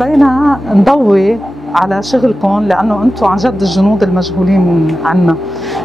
حبينا نضوي على شغلكم لأنه أنتم عن جد الجنود المجهولين عنا.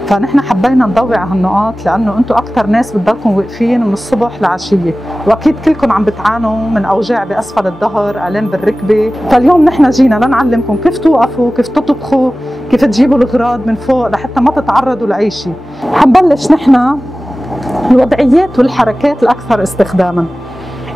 فنحن حبينا نضوي على هالنقاط لأنه أنتم أكثر ناس بتضلكم واقفين من الصبح لعشية. وأكيد كلكم عم بتعانوا من أوجاع بأسفل الظهر ألام بالركبة. فاليوم نحن جينا لنعلمكم كيف توقفوا كيف تطبخوا كيف تجيبوا الاغراض من فوق لحتى ما تتعرضوا لأي شيء. حنبلش نحن الوضعيات والحركات الأكثر استخداما.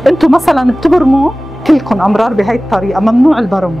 أنتم مثلا بتبرموا كلكم أمرار بهي الطريقة. ممنوع البرم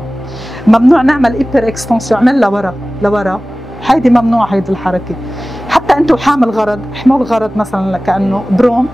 ممنوع نعمل ايبر اكستنسيون عمل لورا لورا. هيدي ممنوع هيدي الحركة. حتى أنتم حامل غرض احموا الغرض مثلا كانه بروم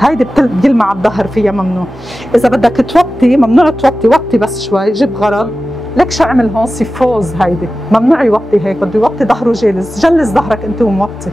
هيدي بتلمع على الظهر فيها ممنوع. إذا بدك توطي ممنوع توطي. وطي بس شوي جيب غرض. لك شو عمل هون؟ سيفوز هيدي. ممنوع يوطي هيك. بده يوطي ظهره جالس جلس ظهرك أنت وموطي.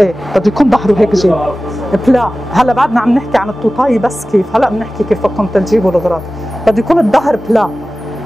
إيه بده يكون ظهره هيك جاي بلا هلا بعدنا عم نحكي عن الطوطاي بس كيف؟ هلا بنحكي كيف بدكم تجيبوا الاغراض بده يكون الظهر بلا.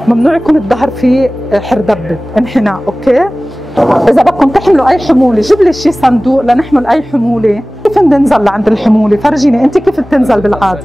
ممنوع يكون الظهر فيه حردبه انحناء أوكي؟ إذا بدكم تحملوا أي حمولة جيب لي شي صندوق لنحمل أي حمولة. كيف بننزل لعند الحمولة؟ فرجيني أنت كيف بتنزل بالعادة؟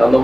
لأنه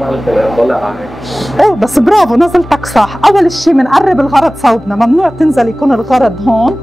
إيه بس برافو نزلتك صح. أول شيء بنقرب الغرض صوبنا. ممنوع تنزل يكون الغرض هون.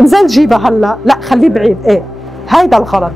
انزل جيبها هلا. لا خليه بعيد. إيه هيدا الغرض.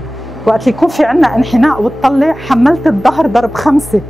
وقت يكون في عنا انحناء وتطلع حملت الظهر ضرب خمسة.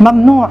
ممنوع.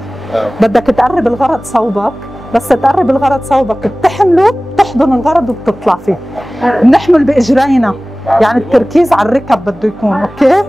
بدك تقرب الغرض صوبك بس تقرب الغرض صوبك. بتحمله بتحضن الغرض وبتطلع فيه. بنحمل بإجرينا. يعني التركيز على الركب بده يكون okay؟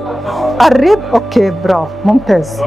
قرب okay برافو. ممتاز.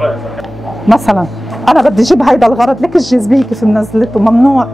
مثلا أنا بدي أجيب هيدا الغرض. لك الجاذبية كيف منزلته؟ ممنوع.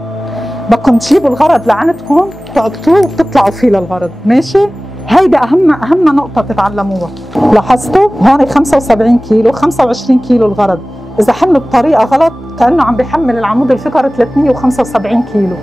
بدكم تجيبوا الغرض لعندكم تعطوه وبتطلعوا فيه للغرض. ماشي؟ هيدا اهم أهم نقطة تتعلموها. لاحظتوا؟ هون 75 كيلو 25 كيلو الغرض. إذا حملوا بطريقه غلط كأنه عم بيحمل العمود الفقري 375 كيلو.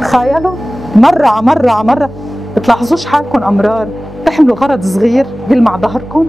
تخيلوا؟ مرة على مرة على مرة. بتلاحظوش حالكم أمرار؟ تحملوا غرض صغير يلمع ظهركم.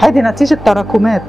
هيدي نتيجة تراكمات.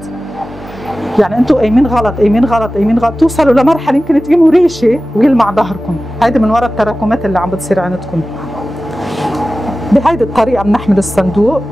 يعني أنتم قايمين غلط قايمين غلط قايمين غلط. توصلوا لمرحلة يمكن تقيموا ريشة ويلمع ظهركم. هيدي من وراء التراكمات اللي عم بتصير عندكم. بهيدي الطريقة بنحمل الصندوق.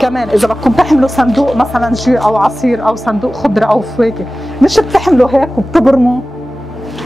كمان إذا بدكم تحملوا صندوق مثلا جي أو عصير أو صندوق خضرة أو فواكه مش بتحملوا هيك وبتبرموا.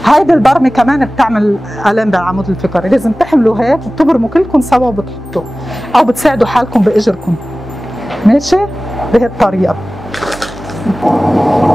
هيدي البرمة كمان بتعمل الام بالعمود الفقري لازم تحملوا هيك وبتبرموا كلكم سوا وبتحطوا أو بتساعدوا حالكم بإجركم. ماشي؟ بهي الطريقة.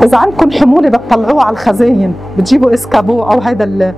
إذا عندكم حمولة بتطلعوها على الخزاين بتجيبوا إسكابو أو هيدا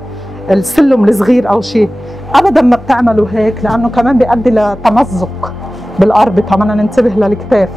السلم الصغير أو شيء ابدا ما بتعملوا هيك لأنه كمان بيؤدي لتمزق بالاربطه بدنا ننتبه للكتاف.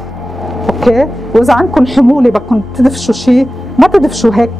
أوكي؟ وإذا عندكم حمولة بدكم تدفشوا شيء ما تدفشوا هيك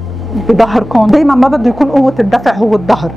بظهركم. دائما ما بده يكون قوة الدفع هو الظهر.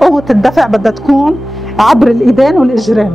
قوة الدفع بدها تكون عبر الإيدين والإجرين.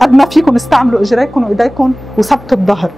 قد ما فيكم استعملوا إجريكم وإيديكم وثبتوا الظهر.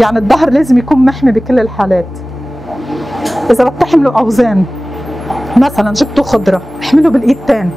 يعني الظهر لازم يكون محمي بكل الحالات. إذا بتحملوا أوزان مثلا جبتوا خضرة احملوا بالايدتين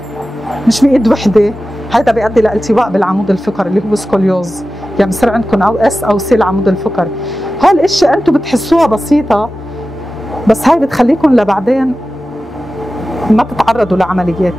مش بايد وحدة. هذا بيؤدي لالتواء بالعمود الفقري اللي هو scoliose يعني بصير عندكم أو S أو C العمود الفقري. هول الاشياء أنتم بتحسوها بسيطة بس هاي بتخليكم لبعدين ما تتعرضوا لعمليات.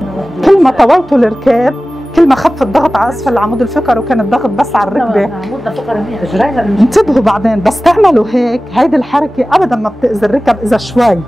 كل ما طولتوا الركاب كل ما خف الضغط على أسفل العمود الفقري وكان الضغط بس على الركبة. عمودنا فقري منيح انتبهوا بعدين بس تعملوا هيك هيدي الحركة ابدا ما بتأذي الركب إذا شوي.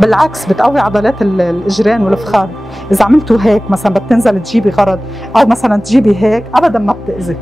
بالعكس بتقوي عضلات الإجرين والفخار. إذا عملتوا هيك مثلا بتنزل تجيبي غرض أو مثلا تجيبي هيك ابدا ما بتأذي.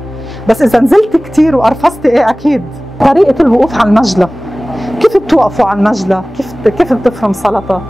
بس إذا نزلت كثير وقرفصتي إيه أكيد. طريقة الوقوف على المجلة. كيف بتوقفوا على المجلة؟ كيف كيف بتفرم سلطة؟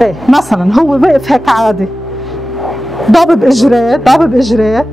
إيه مثلا هو واقف هيك عادي. ضاب باجريه ضاب باجريه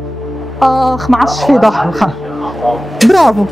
آخ ما عادش في ظهر برافو.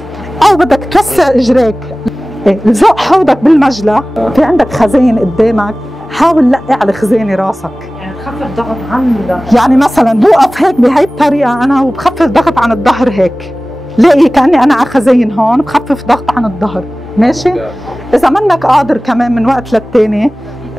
أو بدك توسع إجريك. إيه الزق حوضك بالمجلة في عندك خزين قدامك. حاول لقي على خزانه راسك. يعني تخفف ضغط عن يعني مثلا بوقف هيك بهي الطريقة أنا وبخفف ضغط عن الظهر هيك. لاقي كأني أنا على خزين هون بخفف ضغط عن الظهر. ماشي؟ إذا منك قادر كمان من وقت للتاني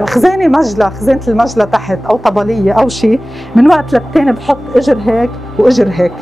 خزانة مجلة خزانة المجلة تحت أو طبلية أو شيء من وقت للتاني بحط إجر هيك وإجر هيك.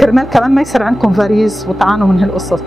كرمال كمان ما يصير عندكم varices وتعانوا من هالقصص.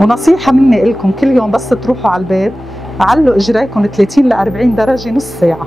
ونصيحة مني لكم كل يوم بس تروحوا على البيت علوا إجريكم 30 ل 40 درجة نص ساعة.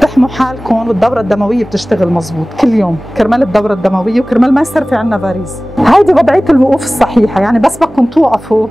تحموا حالكم والدورة الدموية بتشتغل مزبوط كل يوم. كرمال الدورة الدموية وكرمال ما يصير في عندنا varices هيدي وضعية الوقوف الصحيحة يعني بس بدكم توقفوا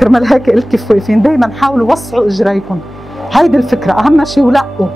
كرمال هيك قلت كيف واقفين دائما حاولوا وسعوا إجريكم. هيدي الفكرة أهم شيء ولقوا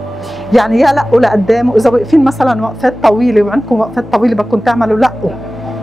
يعني يا لقوا لقدام وإذا واقفين مثلا وقفات طويلة وعندكم وقفات طويلة بدكم تعملوا لقوا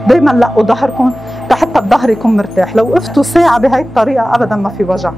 دائما لقوا ظهركم حتى الظهر يكون مرتاح. لو وقفتوا ساعة بهي الطريقة ابدا ما في وجع.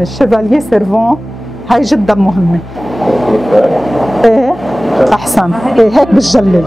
الشيفاليه سيرفون هاي جدا مهمة. إيه أحسن. إيه هيك بالجلي.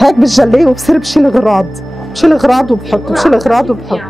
هيك بالجلي وبصير بشيل غراض. بشيل غراض وبحط بشيل غراض وبحط.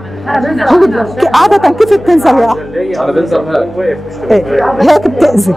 عادة كيف بتنزل يا أنا بنزل هيك. إيه هيك بتأذي.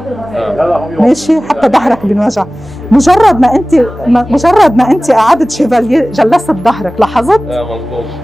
ماشي؟ حتى ظهرك بينوجع. مجرد ما انت مجرد ما أنت قعدت chevalier جلست ظهرك. لاحظت؟ آه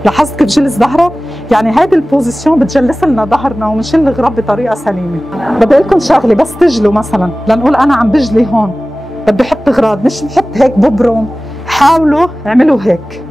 لاحظت كيف جلس ظهرك؟ يعني هيدي ال position بتجلس لنا ظهرنا وبنشيل الغراض بطريقة سليمة. بدي أقول لكم شغلة بس تجلوا مثلا. لنقول أنا عم بجلي هون. بدي أحط غراض مش بحط هيك ببرم. حاولوا اعملوا هيك.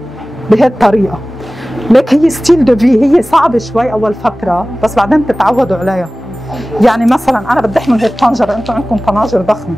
بهي ليك هي style de vie هي صعبة شوي أول فترة بس بعدين بتتعودوا عليها. يعني مثلا أنا بدي أحمل هيك طنجرة أنتم عندكم طناجر ضخمة.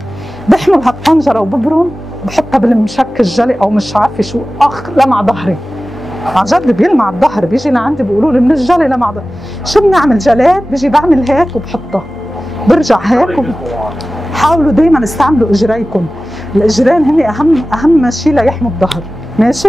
بحمل هالطنجرة وببرم بحطها بالمشك الجلي أو مش عارفة شو أخ لمع ظهري. عن جد بيلمع الظهر بيجي لعندي بيقولوا لي من الجلي لمع ظهري. شو بنعمل جلات بيجي بعمل هيك وبحطها. برجع هيك وب... حاولوا دائما استعملوا إجريكم. الإجرين هن أهم أهم شيء ليحموا الظهر. ماشي؟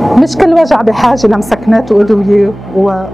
مش كل وجع بحاجة لمسكنات وادويه.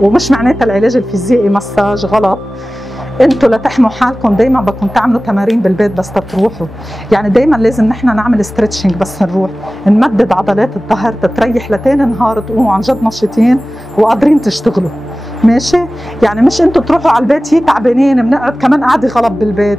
ومش معناتها العلاج الفيزيائي مساج غلط. أنتوا لتحموا حالكم دائما بدكم تعملوا تمارين بالبيت بس تروحوا يعني دائما لازم نحن نعمل ستريتشنج بس نروح. نمدد عضلات الظهر تتريح لتاني نهار تقوموا عن جد نشيطين وقادرين تشتغلوا. ماشي؟ يعني مش أنتوا تروحوا على البيت هي تعبانين بنقعد كمان قاعدة غلط بالبيت.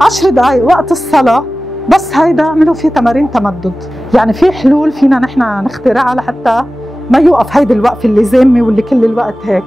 عشر دقائق وقت الصلاة بس هيدا اعملوا فيه تمارين تمدد. يعني في حلول فينا نحن نخترعها لحتى ما يوقف هيدي الوقفه اللي زامه واللي كل الوقت هيك.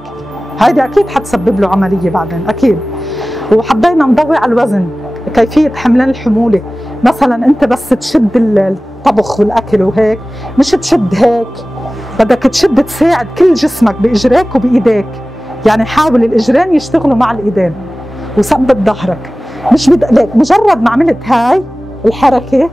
هيدي أكيد حتسبب له عملية بعدين أكيد. وحبينا نضوي على الوزن كيفية حملان الحمولة. مثلا أنت بس تشد الطبخ والأكل وهيك مش تشد هيك. بدك تشد تساعد كل جسمك بإجريك وبإيديك. يعني حاول الإجرين يشتغلوا مع الإيدين. وثبت ظهرك. مش بد... ليك مجرد ما عملت هاي الحركة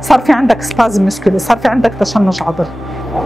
صار في عندك سبازم مسكولي صار في عندك تشنج عضلي.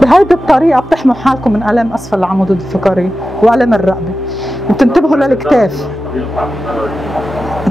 بهيدي الطريقة بتحموا حالكم من ألم أسفل العمود الفقري وألم الرقبة. وبتنتبهوا للكتاف.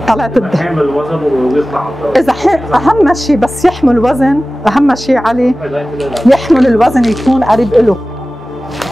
طلعت الدم. حامل ويطلع إذا ح... أهم شيء بس يحمل وزن أهم شيء علي يحمل الوزن يكون قريب له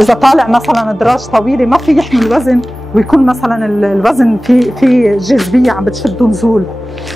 إذا طالع مثلا دراج طويلة ما في يحمل وزن ويكون مثلا ال- الوزن في في جاذبية عم بتشده نزول.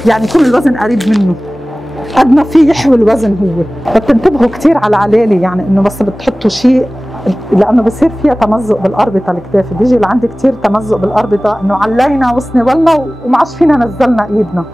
يعني يكون الوزن قريب منه. قد ما في يحمل وزن هو. بتنتبهوا كثير على العلالي يعني إنه بس بتحطوا شيء لأنه بصير فيها تمزق بالأربطة الكتاف بيجي لعندي كثير تمزق بالأربطة إنه علينا وسنولنا وما عادش فينا نزلنا إيدنا.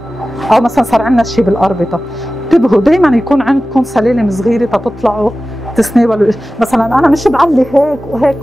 أو مثلا صار عندنا شيء بالأربطة. انتبهوا دائما يكون عندكم سلالم صغيرة تطلعوا تسناولوا مثلا أنا مش بعلي هيك وهيك.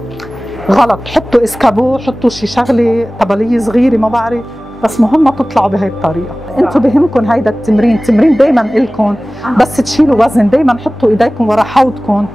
غلط حطوا إسكابو حطوا شي شغلة طبلية صغيرة ما بعرف. بس مهم ما تطلعوا بهي الطريقة. أنتم بهمكم هيدا التمرين. التمرين دائما الكم بس تشيلوا وزن. دائما حطوا إيديكم ورا حوضكم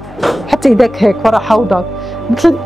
حطي إيديك هيك ورا حوضك. مثل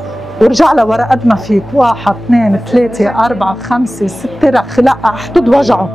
وارجع لورا قد ما فيك. واحد اثنين ثلاثة أربعة خمسة ستة رخ. لا حدود وجعه.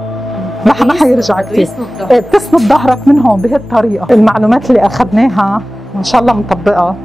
ما ما حيرجع كثير إيه، بتسند ظهرك من هون بهي الطريقة. المعلومات اللي أخذناها وإن شاء الله بنطبقها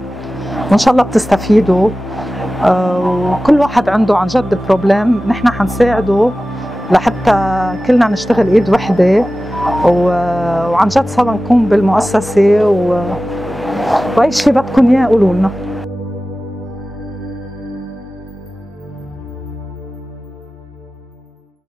وإن شاء الله بتستفيدوا. آه، وكل واحد عنده عن جد بروبلم نحن حنساعده. لحتى كلنا نشتغل إيد وحدة وعن جد سوا نكون بالمؤسسة و... وأي شيء بدكم إياه قولوا لنا